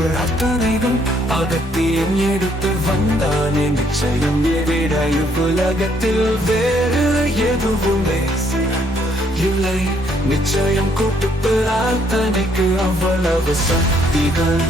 பிரார்த்தனைகள் அகத்தியம் எடுத்து வந்தானே. நிச்சயம் விட உலகத்தில் வேறு எதுவுமே இல்லை. நிச்சயம் கூட்டு பிரார்த்தனைக்கு அவ்வளவு சக்திகள்.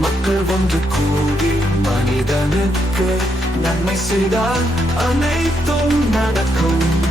மக்கள் வந்து கூடி மனிதனுக்கு நன்மை செய்தால் அனைத்தும் நடக்கும்.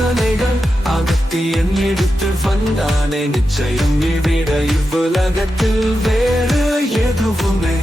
சிந்தனைகள் அகத்தியன் எடுத்து வந்தானே. நிச்சயம் இவ்விட இவ்வுலகத்தில் வேறு எதுவுமே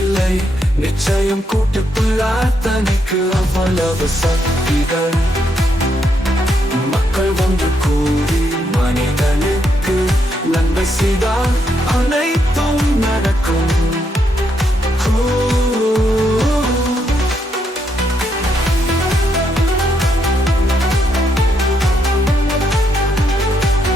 இல்லை. நிச்சயம் கூட்டுக்குள்ளார் பிரார்த்தனைக்கு அவ்வளவு சக்திகள்.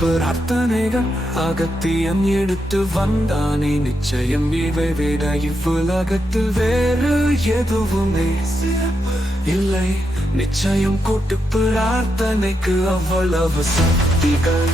பிரார்த்தனைகள் அகத்தியம் எடுத்து வந்தானே. நிச்சயம் இவை விட இவ்வுலகத்து வேறு எதுவுமே இல்லை. நிச்சயம் கூட்டு பிரார்த்தனைக்கு அவ்வளவு சக்திகள்.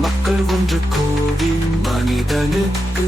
மக்கள் ஒன்று கூடி மனிதனுக்கு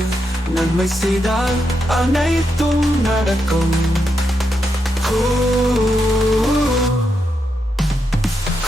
நன்மை செய்தால் அனைத்தும் நடக்கும்.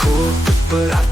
கூட்டு பிரார்த்தனைகள்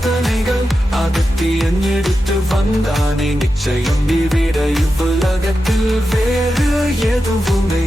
அகத்தியன் வந்தானே நிச்சயம் விட இவ்வுலகத்தில் வேறு எதுவுமே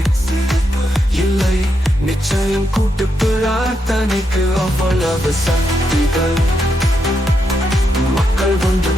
இல்லை நிச்சயம் கூட்டு பிரார்த்தனைக்கு அவ்வளவு சக்திகள் மக்கள் ஒன்று